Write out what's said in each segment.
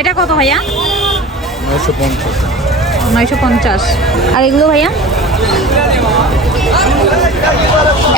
এটা কত ভাইয়া? নয়শো পঞ্চাশ। নয়শো পঞ্চাশ। আর এগুলো ভাইয়া?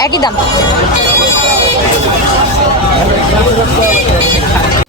একই দাম।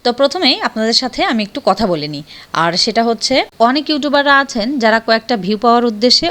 তো প্রথমেই আপনাদের সাথে আমি একটু কথা বলে নিই। আর সেটা হচ্ছে অনেক ইউটিউবাররা আছেন যারা কয়েকটা ভিউ পাওয়ার উদ্দেশ্যে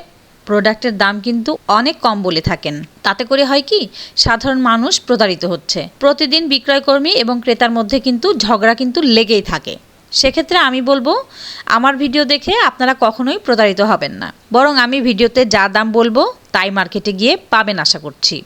প্রোডাক্টের দাম কিন্তু অনেক কম বলে থাকেন। তাতে করে হয় কি সাধারণ মানুষ প্রতারিত হচ্ছে। প্রতিদিন বিক্রয়কর্মী এবং ক্রেতার মধ্যে কিন্তু ঝগড়া কিন্তু লেগেই থাকে। সেক্ষেত্রে আমি বলব, আমার ভিডিও দেখে আপনারা কখনোই প্রতারিত হবেন না। বরং আমি ভিডিওতে যা দাম বলব, তাই মার্কেটে গিয়ে পাবেন আশা করছি।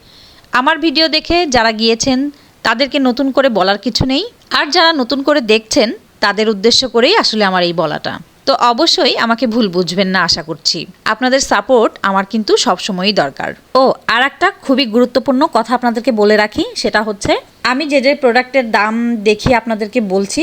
আমার ভিডিও দেখে যারা গিয়েছেন, তাদেরকে নতুন করে বলার কিছু নেই। আর যারা নতুন করে দেখছেন, তাদের উদ্দেশ্য করেই আসলে আমার এই বলাটা। তো অবশ্যই আমাকে ভুল বুঝবেন না আশা করছি। আপনাদের সাপোর্ট আমার কিন্তু সবসময়ই দরকার। ও, আর একটা খুবই গুরুত্বপূর্ণ কথা আপনাদেরকে বলে রাখি, সেটা হচ্ছে, আমি যে যে প্রোডাক্টের দাম দেখি আপনাদেরকে বলছি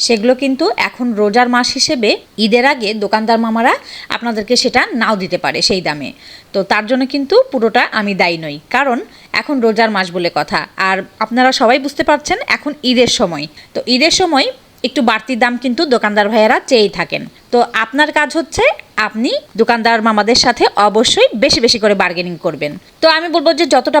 সেগুলো কিন্তু এখন রোজার মাস হিসেবে ঈদের আগে দোকানদার মামারা আপনাদেরকে সেটা নাও দিতে পারে সেই দামে। তো তার জন্য কিন্তু পুরোটা আমি দায়ী নই। কারণ এখন রোজার মাস বলে কথা। আর আপনারা সবাই বুঝতে পারছেন এখন ঈদের সময়। তো ঈদের সময় একটু বাড়তি দাম কিন্তু দোকানদার ভাইয়েরা চেয়েই থাকেন। তো আপনার কাজ হচ্ছে আপনি দোকানদার মামাদের সাথে অবশ্যই বেশি বেশি করে বার্গেনিং করবেন। তো আমি বলব যে যতটা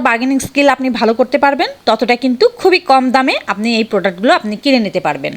বার্গেনিং স্কিল আপনি ভালো করতে পারবেন, ততটা কিন্তু খুবই কম দামে আপনি এই প্রোডাক্টগুলো আপনি কিনে নিতে পারবেন।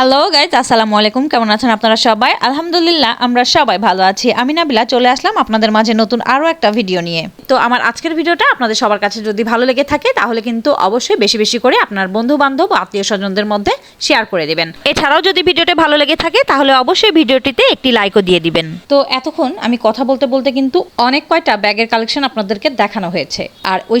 হ্যালো গাইজ আসসালামু আলাইকুম। কেমন আছেন আপনারা সবাই? আলহামদুলিল্লাহ, আমরা সবাই ভালো আছি। আমি নাবিলা, চলে আসলাম আপনাদের মাঝে নতুন আরও একটা ভিডিও নিয়ে। তো আমার আজকের ভিডিওটা আপনাদের সবার কাছে যদি ভালো লেগে থাকে, তাহলে কিন্তু অবশ্যই বেশি বেশি করে আপনার বন্ধু বান্ধব আত্মীয় স্বজনদের মধ্যে শেয়ার করে দেবেন। এছাড়াও যদি ভিডিওটা ভালো লেগে থাকে, তাহলে অবশ্যই ভিডিওটিতে একটি লাইকও দিয়ে দিবেন। তো এতক্ষণ আমি কথা বলতে বলতে কিন্তু অনেক কয়টা ব্যাগের কালেকশন আপনাদেরকে দেখানো হয়েছে। আর ওই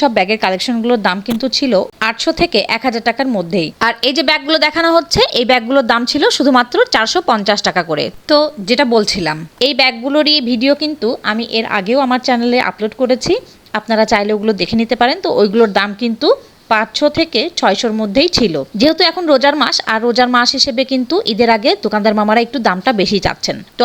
সব ব্যাগের কালেকশনগুলোর দাম কিন্তু ছিল আটশো থেকে এক হাজার টাকার মধ্যেই। আর এই যে ব্যাগগুলো দেখানো হচ্ছে, এই ব্যাগগুলোর দাম ছিল শুধুমাত্র চারশো পঞ্চাশ টাকা করে। তো যেটা বলছিলাম, এই ব্যাগগুলোরই ভিডিও কিন্তু আমি এর আগেও আমার চ্যানেলে আপলোড করেছি। আপনারা চাইলে ওগুলো দেখে নিতে পারেন। তো ওইগুলোর দাম কিন্তু পাঁচশো থেকে ছয়শোর মধ্যেই ছিল। যেহেতু এখন রোজার মাস, আর রোজার মাস হিসেবে কিন্তু ঈদের আগে দোকানদার মামারা একটু দামটা বেশি চাচ্ছেন। তো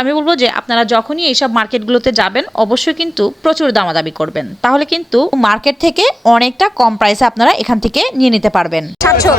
আমি বলব যে, আপনারা যখনই এইসব মার্কেটগুলোতে যাবেন, অবশ্যই কিন্তু প্রচুর দামাদামি করবেন। তাহলে কিন্তু মার্কেট থেকে অনেকটা কম প্রাইসে আপনারা এখান থেকে নিয়ে নিতে পারবেন। সাতশো।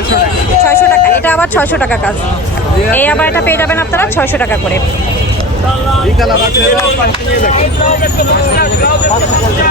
ছয়শো টাকা। এটা আবার ছয়শো টাকা কাজ। এই আবার এটা পেয়ে যাবেন আপনারা ছয়শো টাকা করে।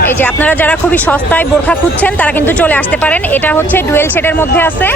এই যে আপনারা যারা খুবই সস্তায় বোরখা খুঁজছেন, তারা কিন্তু চলে আসতে পারেন। এটা হচ্ছে ডুয়েল শেডের মধ্যে আছে।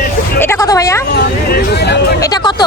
এটা কত ভাইয়া? এটা কত?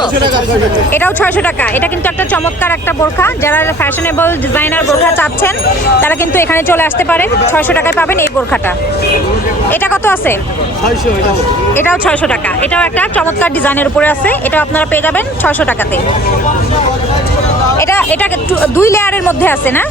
এটাও ছয়শো টাকা। এটা কিন্তু একটা চমৎকার একটা বোরখা। যারা ফ্যাশনেবল ডিজাইনার বোরখা চাচ্ছেন, তারা কিন্তু এখানে চলে আসতে পারেন। ছয়শো টাকায় পাবেন এই বোরখাটা। এটা কত আছে? এটাও ছয়শো টাকা। এটাও একটা চমৎকার ডিজাইনের উপরে আছে। এটাও আপনারা পেয়ে যাবেন ছয়শো টাকাতে। এটা এটা দুই লেয়ারের মধ্যে আছে না?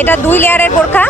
এটা দুই লেয়ারের বোরখা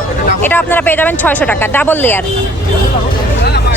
এটা আপনারা পেয়ে যাবেন ছয়শো টাকা ডাবল লেয়ার।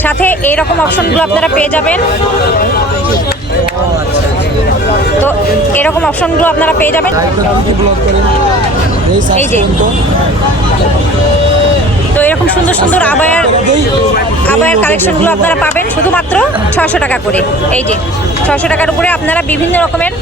সাথে এরকম অপশনগুলো আপনারা পেয়ে যাবেন। তো এরকম অপশনগুলো আপনারা পেয়ে যাবেন। এই যে। তো এরকম সুন্দর সুন্দর আবায়ার আবায়ার কালেকশনগুলো আপনারা পাবেন। শুধুমাত্র ছশো টাকা করে। এই যে ছশো টাকার উপরে আপনারা বিভিন্ন রকমের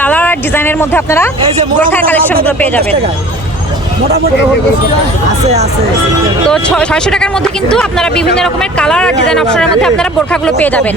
কালার আর ডিজাইনের মধ্যে আপনারা বোরখার কালেকশনগুলো পেয়ে যাবেন। তো ছয়শো টাকার মধ্যে কিন্তু আপনারা বিভিন্ন রকমের কালার আর ডিজাইন অপশনের মধ্যে আপনারা বোরখাগুলো পেয়ে যাবেন।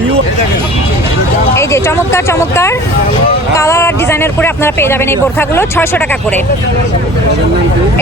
এই যে চমৎকার চমৎকার কালার আর ডিজাইনের উপরে আপনারা পেয়ে যাবেন এই বোরখাগুলো ছয়শো টাকা করে।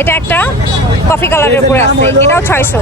এটা একটা কফি কালারের উপরে আছে। এটাও ছয়শো।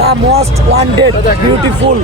দ্য মোস্ট ওয়ান্টেড বিউটিফুল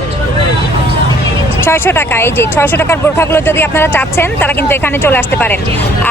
ছয়শো টাকা এই যে ছয়শো টাকার বোরখাগুলো যদি আপনারা চাচ্ছেন তারা কিন্তু এখানে চলে আসতে পারেন।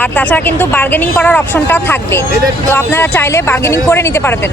আর তাছাড়া কিন্তু বার্গেনিং করার অপশনটাও থাকবে। তো আপনারা চাইলে বার্গেনিং করে নিতে পারবেন।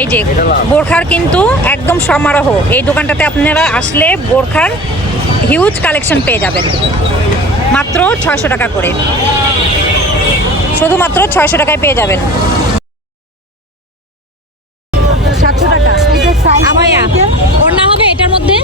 এই যে, বোরখার কিন্তু একদম সমারোহ। এই দোকানটাতে আপনারা আসলে বোরখার হিউজ কালেকশন পেয়ে যাবেন। মাত্র ছয়শো টাকা করে। শুধুমাত্র ছয়শো টাকায় পেয়ে যাবেন। সাতশো টাকা। হবে এটার মধ্যে?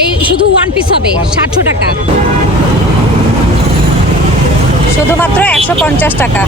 এই শুধু ওয়ান পিস হবে, সাতশো টাকা। শুধুমাত্র একশো পঞ্চাশ টাকা।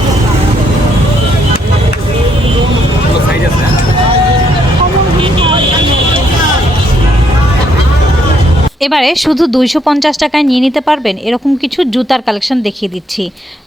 এবারে শুধু দুইশো পঞ্চাশ টাকায় নিয়ে নিতে পারবেন এরকম কিছু জুতার কালেকশন দেখিয়ে দিচ্ছি।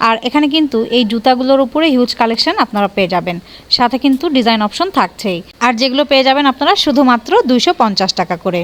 আর এখানে কিন্তু এই জুতাগুলোর উপরে হিউজ কালেকশন আপনারা পেয়ে যাবেন। সাথে কিন্তু ডিজাইন অপশন থাকছেই। আর যেগুলো পেয়ে যাবেন আপনারা শুধুমাত্র দুইশো পঞ্চাশ টাকা করে।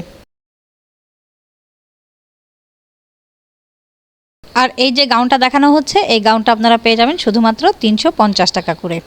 আর এই যে গাউনটা দেখানো হচ্ছে, এই গাউনটা আপনারা পেয়ে যাবেন শুধুমাত্র তিনশো পঞ্চাশ টাকা করে।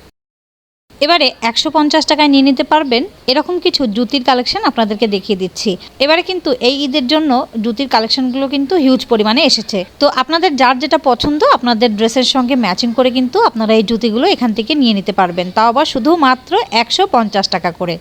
এবারে একশো পঞ্চাশ টাকায় নিয়ে নিতে পারবেন। এরকম কিছু জুতির কালেকশন আপনাদেরকে দেখিয়ে দিচ্ছি। এবারে কিন্তু এই ঈদের জন্য জুতির কালেকশনগুলো কিন্তু হিউজ পরিমাণে এসেছে। তো আপনাদের যার যেটা পছন্দ, আপনাদের ড্রেসের সঙ্গে ম্যাচিং করে কিন্তু আপনারা এই জুতিগুলো এখান থেকে নিয়ে নিতে পারবেন। তাও আবার শুধুমাত্র একশো পঞ্চাশ টাকা করে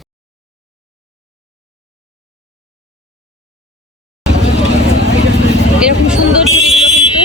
এরকম সুন্দর চুড়িগুলো কিন্তু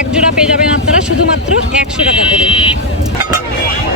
এক জোড়া পেয়ে যাবেন আপনারা শুধুমাত্র একশো টাকা করে।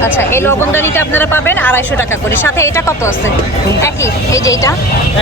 আচ্ছা এই লবণদানিটা আপনারা পাবেন আড়াইশো টাকা করে। সাথে এটা কত আছে? একই এই যে এটা?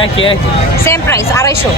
একই একই। সেম প্রাইস আড়াইশো।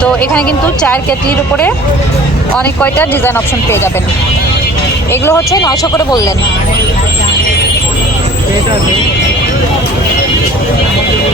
তো এখানে কিন্তু চায়ের কেটলির উপরে অনেক কয়টা ডিজাইন অপশন পেয়ে যাবেন। এগুলো হচ্ছে নয়শো করে বললেন।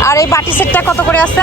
আর এই বাটি সেটটা কত করে আছে?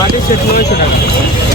বাটি সেট নয়শো টাকা।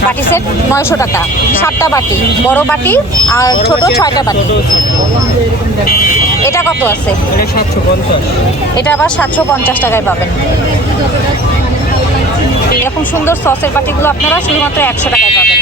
বাটি সেট নয়শো টাকা। সাতটা বাটি বড় বাটি আর ছোট ছয়টা বাটি। এটা কত আছে? এটা সাতশো পঞ্চাশ। এটা আবার সাতশো পঞ্চাশ টাকায় পাবেন। এরকম সুন্দর সসের বাটিগুলো আপনারা শুধুমাত্র একশো টাকায় পাবেন।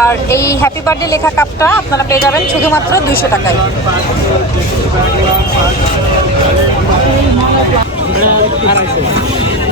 আর এই হ্যাপি বার্থডে লেখা কাপটা আপনারা পেয়ে যাবেন শুধুমাত্র দুইশো টাকায়।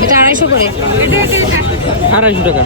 এটা আড়াইশো করে। আড়াইশো টাকা।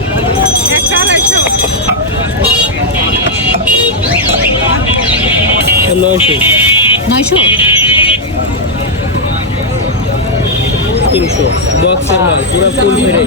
নয়শো। নয়শো? তিনশো। বক্সের মাল পুরো ফুল ফেরে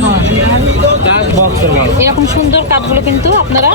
কাজ বক্সের মাল। এরকম সুন্দর কাপগুলো কিন্তু আপনারা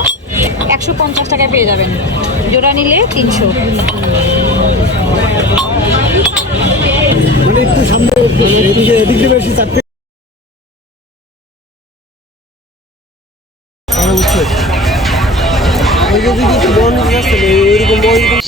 একশো পঞ্চাশ টাকায় পেয়ে যাবেন। জোড়া নিলে তিনশো।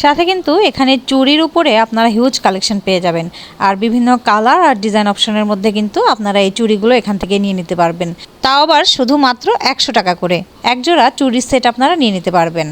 সাথে কিন্তু এখানে চুরির উপরে আপনারা হিউজ কালেকশন পেয়ে যাবেন। আর বিভিন্ন কালার আর ডিজাইন অপশনের মধ্যে কিন্তু আপনারা এই চুড়িগুলো এখান থেকে নিয়ে নিতে পারবেন। তাও আবার শুধুমাত্র একশো টাকা করে। একজোড়া চুরির সেট আপনারা নিয়ে নিতে পারবেন।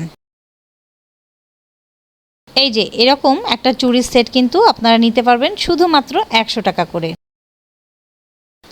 এই যে, এরকম একটা চুরির সেট কিন্তু আপনারা নিতে পারবেন শুধুমাত্র একশো টাকা করে।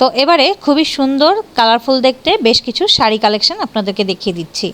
তো এবারে খুবই সুন্দর কালারফুল দেখতে বেশ কিছু শাড়ি কালেকশন আপনাদেরকে দেখিয়ে দিচ্ছি।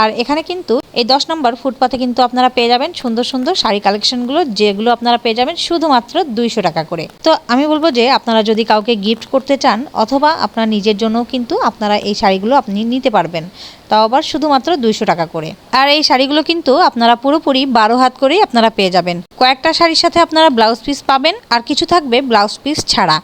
আর এখানে কিন্তু এই দশ নম্বর ফুটপাথে কিন্তু আপনারা পেয়ে যাবেন সুন্দর সুন্দর শাড়ি কালেকশনগুলো যেগুলো আপনারা পেয়ে যাবেন শুধুমাত্র দুইশো টাকা করে। তো আমি বলব যে আপনারা যদি কাউকে গিফট করতে চান, অথবা আপনার নিজের জন্য কিন্তু আপনারা এই শাড়িগুলো আপনি নিতে পারবেন। তাও আবার শুধুমাত্র দুইশো টাকা করে। আর এই শাড়িগুলো কিন্তু আপনারা পুরোপুরি বারো হাত করেই আপনারা পেয়ে যাবেন। কয়েকটা শাড়ির সাথে আপনারা ব্লাউজ পিস পাবেন, আর কিছু থাকবে ব্লাউজ পিস ছাড়া।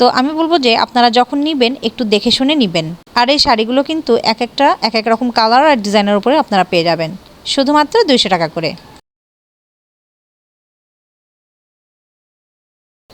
তো আমি বলব যে আপনারা যখন নিবেন, একটু দেখে শুনে নিবেন। আর এই শাড়িগুলো কিন্তু এক একটা, এক এক রকম কালার আর ডিজাইনের উপরে আপনারা পেয়ে যাবেন। শুধুমাত্র দুইশো টাকা করে।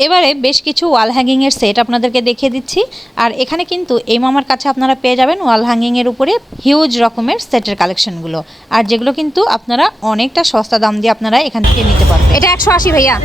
এবারে বেশ কিছু ওয়াল হ্যাঙ্গিংয়ের সেট আপনাদেরকে দেখিয়ে দিচ্ছি। আর এখানে কিন্তু এই মামার কাছে আপনারা পেয়ে যাবেন ওয়াল হ্যাঙ্গিংয়ের উপরে হিউজ রকমের সেটের কালেকশনগুলো আর যেগুলো কিন্তু আপনারা অনেকটা সস্তা দাম দিয়ে আপনারা এখান থেকে নিতে পারবেন। এটা একশো আশি ভাইয়া।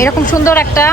এরকম সুন্দর একটা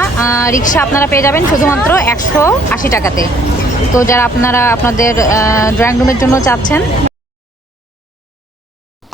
রিক্সা আপনারা পেয়ে যাবেন শুধুমাত্র একশো আশি টাকাতে। তো যারা আপনারা আপনাদের ড্রয়িং রুমের জন্য চাচ্ছেন।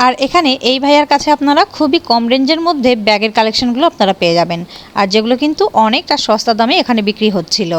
আর এখানে এই ভাইয়ার কাছে আপনারা খুবই কম রেঞ্জের মধ্যে ব্যাগের কালেকশনগুলো আপনারা পেয়ে যাবেন। আর যেগুলো কিন্তু অনেকটা সস্তা দামে এখানে বিক্রি হচ্ছিল।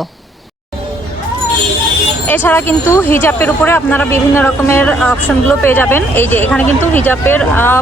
এছাড়া কিন্তু হিজাবের উপরে আপনারা বিভিন্ন রকমের অপশনগুলো পেয়ে যাবেন। এই যে এখানে কিন্তু হিজাবের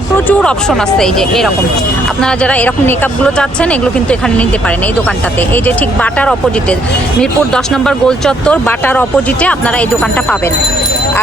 প্রচুর অপশন আছে এই যে এরকম। আপনারা যারা এরকম মেকআপগুলো চাচ্ছেন, এগুলো কিন্তু এখানে নিতে পারেন এই দোকানটাতে। এই যে ঠিক বাটার অপোজিটে মিরপুর দশ নম্বর গোল চত্বর, বাটার অপোজিটে আপনারা এই দোকানটা পাবেন।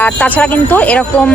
আর তাছাড়া কিন্তু এরকম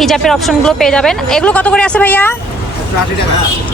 হিজাবের অপশনগুলো পেয়ে যাবেন। এগুলো কত করে আছে ভাইয়া?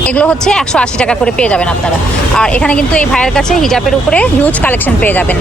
এগুলো হচ্ছে একশো আশি টাকা করে পেয়ে যাবেন আপনারা। আর এখানে কিন্তু এই ভাইয়ের কাছে হিজাবের উপরে হিউজ কালেকশন পেয়ে যাবেন।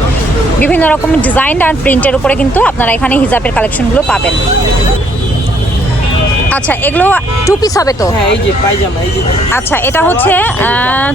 বিভিন্ন রকম ডিজাইন আর প্রিন্টের উপরে কিন্তু আপনারা এখানে হিজাবের কালেকশনগুলো পাবেন। আচ্ছা এগুলো টু পিস হবে তো? হ্যাঁ এই যে পায়জামা এই যে। আচ্ছা এটা হচ্ছে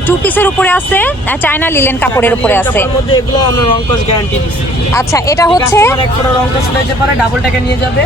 টু পিসের উপরে আছে চায়না লিলেন কাপড়ের উপরে আছে। মধ্যে এগুলো আমরা রং কস গ্যারান্টি দিচ্ছি আচ্ছা এটা হচ্ছে এক ফোটা রং কস উঠাইতে পারে ডাবল টাকা নিয়ে যাবে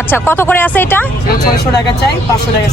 আচ্ছা কত করে আছে এটা? ছয়শো টাকা চাই পাঁচশো টাকা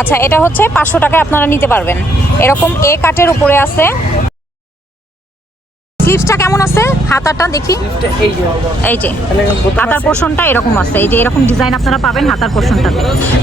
আচ্ছা এটা হচ্ছে পাঁচশো টাকায় আপনারা নিতে পারবেন। এরকম এ কাটের উপরে আছে। স্লিভসটা কেমন আছে? হাতাটা দেখি। এই যে। হাতার পোর্শনটা এরকম আছে। এই যে এরকম ডিজাইন আপনারা পাবেন হাতার পোর্শনটাতে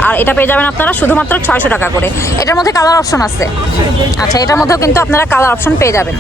আর এটা পেয়ে যাবেন আপনারা শুধুমাত্র ছয়শো টাকা করে। এটার মধ্যে কালার অপশন আছে। আচ্ছা এটার মধ্যেও কিন্তু আপনারা কালার অপশন পেয়ে যাবেন।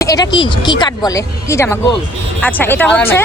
এটা কি কি কাট বলে? কি জামা? গোল। আচ্ছা এটা হচ্ছে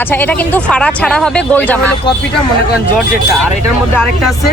আচ্ছা এটা কিন্তু ফাড়া ছাড়া হবে গোল জামা। হলো কপিটা মনে করেন জর্জেটটা। আর এটার মধ্যে আরেকটা আছে।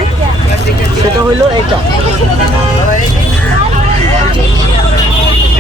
সেটা হলো এটা।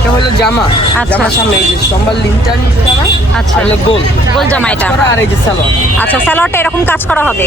এটা হলো জামা। আচ্ছা। জামার সামনে এই যে সম্বল লিনটা আচ্ছা। হলো গোল। গোল জামা এটা। আর এই যে সালোয়ার আচ্ছা স্যালোয়ারটা এরকম কাজ করা হবে?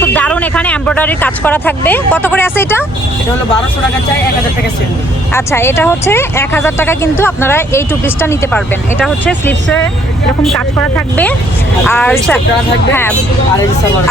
খুব দারুণ এখানে এমব্রয়ডারির কাজ করা থাকবে। কত করে আছে এটা? এটা হলো বারোশো টাকা চাই এক হাজার টাকা সেল। আচ্ছা এটা হচ্ছে এক হাজার টাকা কিন্তু আপনারা এই টু পিসটা নিতে পারবেন। এটা হচ্ছে স্লিপসে এরকম কাজ করা থাকবে। আর হ্যাঁ।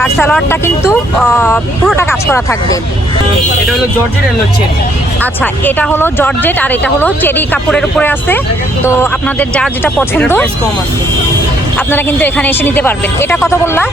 আর সালোয়ারটা কিন্তু পুরোটা কাজ করা থাকবে। এটা হলো জর্জেট আর হলো চেরি আচ্ছা এটা হলো জর্জেট আর এটা হলো চেরি কাপড়ের উপরে আছে। তো আপনাদের যার যেটা পছন্দ আপনারা কিন্তু এখানে এসে নিতে পারবেন। এটা কত বললাম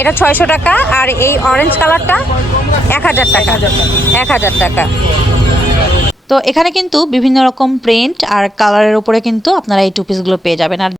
এটা ছয়শো টাকা। আর এই অরেঞ্জ কালারটা এক হাজার টাকা। এক হাজার টাকা। তো এখানে কিন্তু বিভিন্ন রকম প্রিন্ট আর কালারের উপরে কিন্তু আপনারা এই টু পিসগুলো পেয়ে যাবেন। আর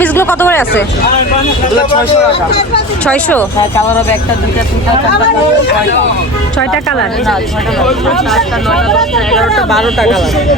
পিসগুলো কত করে আছে? ছয়শো হ্যাঁ ছয়টা। কালার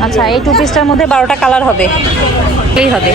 আচ্ছা এই টু পিসটার মধ্যে বারোটা কালার হবে। এই হবে।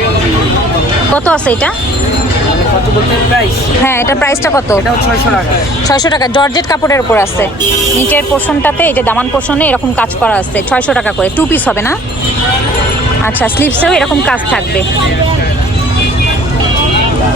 কত আছে এটা? হ্যাঁ এটা প্রাইসটা কত? ছয়শো টাকা। জর্জেট কাপড়ের উপর আছে। নিচের পোর্শনটাতে এই যে দামান পোর্শনে এরকম কাজ করা আছে। ছয়শো টাকা করে। টু পিস হবে না? আচ্ছা স্লিভসেও এরকম কাজ থাকবে।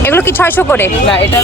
এগুলো কি ছয়শো করে? না এটা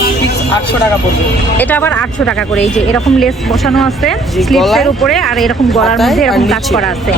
আটশো টাকা পড়বে। এটা আবার আটশো টাকা করে। এই যে এরকম লেস বসানো আছে গলায়, উপরে আর এরকম গলার মধ্যে এরকম কাজ করা আছে।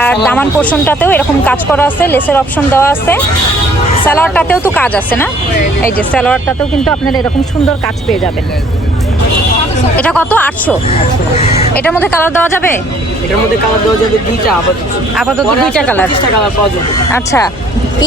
আর দামান। পোর্শনটাতেও এরকম কাজ করা আছে লেসের অপশন দেওয়া আছে। সালোয়ারটাতেও তো কাজ আছে না? এই যে সালোয়ারটাতেও কিন্তু আপনারা এরকম সুন্দর কাজ পেয়ে যাবেন। এটা কত? আটশো? এটার মধ্যে কালার দেওয়া যাবে? এটার মধ্যে কালার দেওয়া যাবে দুইটা আপাতত। আপাতত দুইটা কালার আচ্ছা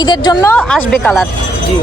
ঈদের জন্য আসবে কালার জি।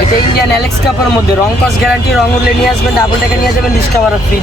এটা ইন্ডিয়ান অ্যালেক্স কাপের মধ্যে। রং কস গ্যারান্টি রং উঠলে নিয়ে আসবেন ডাবল টাকা নিয়ে যাবেন ডিসকাভার ফ্রি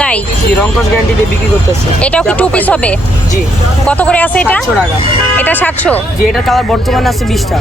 তাই? জি রং কস গ্যারান্টি দিয়ে বিক্রি করতেছে। এটাও কি টু পিস হবে? জি। কত করে আছে এটা? সাতশো টাকা। এটা সাতশো? জি এটার কালার বর্তমানে আছে বিশটা।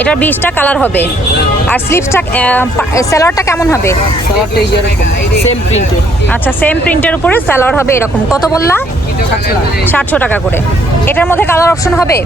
এটার বিশটা কালার হবে। আর স্লিভসটা স্যালোয়ারটা কেমন হবে? এই এরকম সেম প্রিন্টের আচ্ছা সেম প্রিন্টের উপরে স্যালোয়ার হবে এরকম। কত বললা? সাতশো টাকা। সাতশো টাকা করে। এটার মধ্যে কালার অপশন হবে?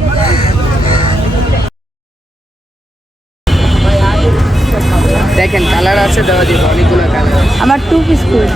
দেখেন কালার আছে দেওয়া যাবে অনেকগুলো কালার আমার টু পিস ফুল।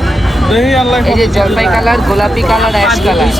এই যে জলপাই কালার গোলাপি কালার অ্যাশ কালার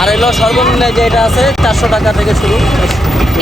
আর এলো সর্বনিম্ন যেটা আছে চারশো টাকা থেকে শুরু।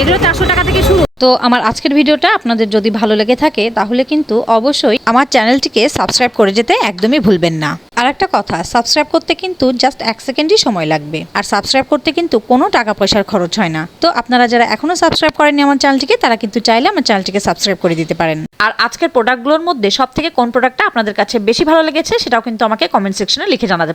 এগুলো চারশো টাকা থেকে শুরু। তো আমার আজকের ভিডিওটা আপনাদের যদি ভালো লেগে থাকে, তাহলে কিন্তু অবশ্যই আমার চ্যানেলটিকে সাবস্ক্রাইব করে যেতে একদমই ভুলবেন না। আর একটা কথা, সাবস্ক্রাইব করতে কিন্তু জাস্ট এক সেকেন্ডই সময় লাগবে, আর সাবস্ক্রাইব করতে কিন্তু কোনো টাকা পয়সার খরচ হয় না। তো আপনারা যারা এখনও সাবস্ক্রাইব করেননি আমার চ্যানেলটিকে, তারা কিন্তু চাইলে আমার চ্যানেলটিকে সাবস্ক্রাইব করে দিতে পারেন। আর আজকের প্রোডাক্টগুলোর মধ্যে সব থেকে কোন প্রোডাক্টটা আপনাদের কাছে বেশি ভালো লেগেছে, সেটাও কিন্তু আমাকে কমেন্ট সেকশনে লিখে জানাতে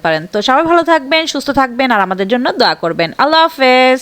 পারেন। তো সবাই ভালো থাকবেন, সুস্থ থাকবেন, আর আমাদের জন্য দোয়া করবেন। আল্লাহ হাফেজ।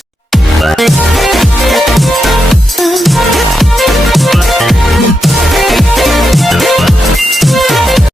sun.